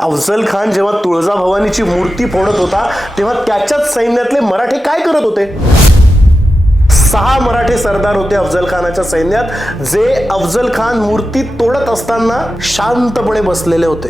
अफजल खान जेव्हा तुळजाभवानीची मूर्ती फोडत होता तेव्हा त्याच्याच सैन्यातले मराठे काय करत होते? सहा मराठे सरदार होते अफजल खानाच्या सैन्यात जे अफजल खान मूर्ती तोडत असताना शांतपणे बसलेले होते.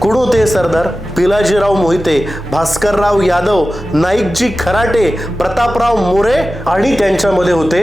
कोण होते सरदार? पिलाजीराव मोहिते भास्करराव यादव नाईकजी खराटे प्रतापराव मोरे आणि त्यांच्यामध्ये होते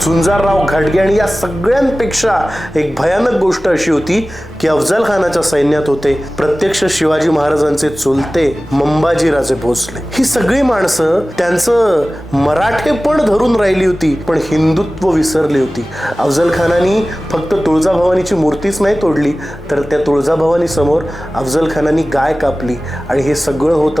झुंजारराव घाटगे आणि या सगळ्यांपेक्षा एक भयानक गोष्ट अशी होती की अफजल खानाच्या सैन्यात होते. प्रत्यक्ष शिवाजी महाराजांचे चुलते मंबाजीराजे भोसले. ही सगळी माणसं त्यांचं मराठे पण धरून राहिली होती पण हिंदुत्व विसरली होती. अफजल खानानी फक्त तुळजाभवानीची मूर्तीच नाही तोडली तर त्या तुळजाभवानी समोर अफजल खानानी गाय कापली. आणि हे सगळं होत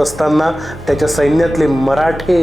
असताना त्याच्या सैन्यातले मराठे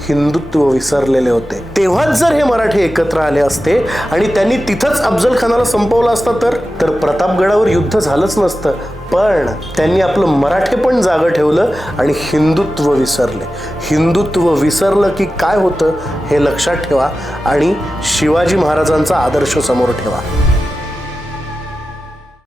हिंदुत्व विसरलेले होते. तेव्हाच जर हे मराठे एकत्र आले असते आणि त्यांनी तिथंच अफजल खानाला संपवलं असतं तर तर प्रतापगडावर युद्ध झालंच नसतं. पण त्यांनी आपलं मराठे पण जागं ठेवलं आणि हिंदुत्व विसरले. हिंदुत्व विसरलं की काय होतं हे लक्षात ठेवा आणि शिवाजी महाराजांचा आदर्श समोर ठेवा.